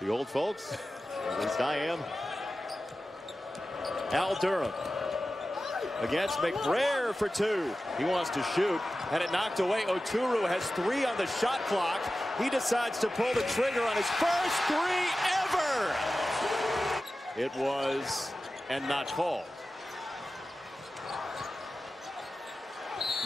The old folks, at least I am. Al Durham against McBrayer for two. He wants to shoot, had it knocked away. Oturu has three on the shot clock. He decides to pull the trigger on his first three ever. It was, and not called.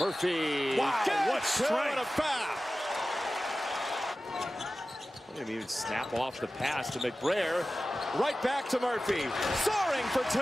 Murphy. Wow, what strength. a foul. Didn't even snap off the pass to McBrayer. Right back to Murphy. Soaring for two.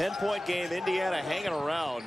10-point game, Indiana hanging around.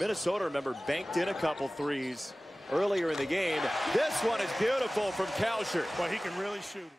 Minnesota, remember, banked in a couple threes earlier in the game. This one is beautiful from Kalscheur. Well, he can really shoot.